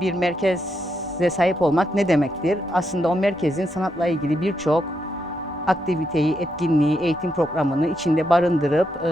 bir merkeze sahip olmak ne demektir? Aslında o merkezin sanatla ilgili birçok aktiviteyi, etkinliği, eğitim programını içinde barındırıp e,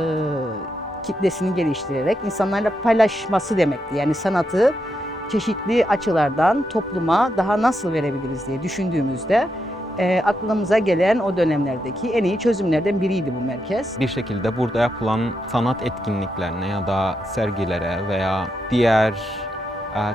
kitlesini geliştirerek insanlarla paylaşması demekti. Yani sanatı çeşitli açılardan topluma daha nasıl verebiliriz diye düşündüğümüzde e, aklımıza gelen o dönemlerdeki en iyi çözümlerden biriydi bu merkez. Bir şekilde burada yapılan sanat etkinliklerine ya da sergilere veya diğer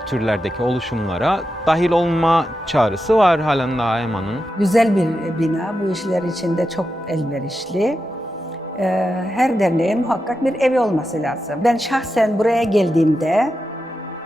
türlerdeki oluşumlara dahil olma çağrısı var halen daha EMA'nın. Güzel bir bina, bu işler için de çok elverişli. Ee, Her derneğin muhakkak bir evi olması lazım. Ben şahsen buraya geldiğimde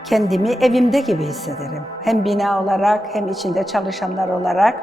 kendimi evimde gibi hissederim. Hem bina olarak hem içinde çalışanlar olarak